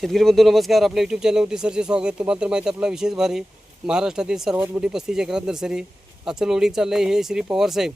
शेतकरी बंधू नमस्कार. आपल्या यूट्यूब चॅनलवरती सरचे स्वागत. तुम्हाला तर माहिती आपला विशेष भारी महाराष्ट्रातील सर्वात मोठी पस्तीस एकरात नर्सरी. आजचं लोडिंग चाललं आहे हे श्री पवार साहेब.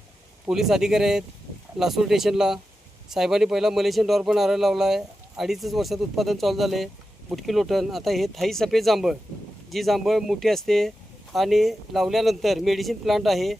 पोलीस अधिकारी आहेत. लासूर स्टेशनला साहेबांनी पहिला मलेशियन डॉर पण आरायला लावला आहे अडीचच वर्षात उत्पादन चालू झालं आहे बुटकी लोटण. आता हे थाई सफेद जांभळ. जी जांभळ मोठी असते आणि लावल्यानंतर मेडिसिन प्लांट आहे.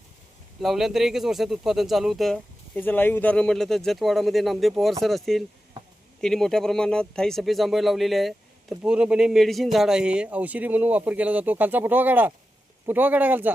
लावल्यानंतर एकच वर्षात उत्पादन चालू होतं. याचं लाईव्ह उदाहरण म्हटलं तर जतवाडामध्ये नामदेव पवार सर असतील. तिने मोठ्या प्रमाणात थाई सफेद जांभळ लावलेले आहे. तर पूर्णपणे मेडिसिन झाड आहे. औषधी म्हणून वापर केला जातो. खालचा फुटवा काढा. फुटवा काढा खालचा.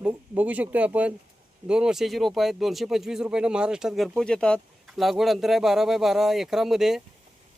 बघ बघू शकतो आपण. दोन वर्षाची रोपं आहेत. दोनशे पंचवीस रुपयानं महाराष्ट्रात घरपोच येतात. लागवड अंतर आहे बारा बाय बारा एकरामध्ये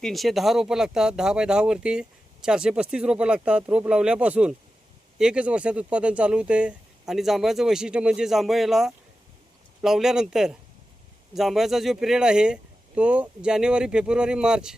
तीनशे दहा रोपं लागतात. दहा बाय दहावरती चारशे पस्तीस रोपं लागतात. रोप लावल्यापासून एकच वर्षात उत्पादन चालू होते. आणि जांभळाचं वैशिष्ट्य म्हणजे जांभळ याला लावल्यानंतर जांभळाचा जो पिरियड आहे तो जानेवारी फेब्रुवारी मार्च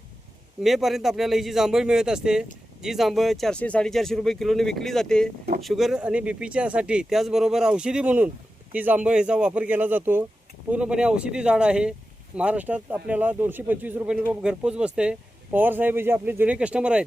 मेपर्यंत आपल्याला ही जी जांभळ मिळत असते जी जांभळ चारशे साडेचारशे रुपये किलोने विकली जाते शुगर आणि बी पीच्यासाठी त्याचबरोबर औषधी म्हणून ही जांभळ ह्याचा वापर केला जातो. पूर्णपणे औषधी झाड आहे. महाराष्ट्रात आपल्याला दोनशे पंचवीस रुपयाने रोप घरपोच बसते. पवारसाहेब जे आपले जुने कस्टमर आहेत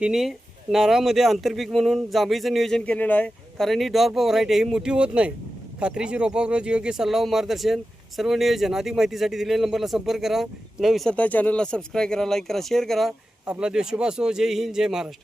तिने नारळामध्ये आंतरपीक म्हणून जांभळीचं नियोजन केलेलं आहे. कारण ही डॉर्प व्हरायटी ही मोठी होत नाही. खात्रीची रोपावरोज योग्य सल्ला व मार्गदर्शन सर्व नियोजन अधिक माहितीसाठी दिलेल्या नंबरला संपर्क करा. न विसरता चॅनलला सबस्क्राईब करा लाईक करा शेअर करा. आपला देश शुभ असो. जय हिंद जय महाराष्ट्र.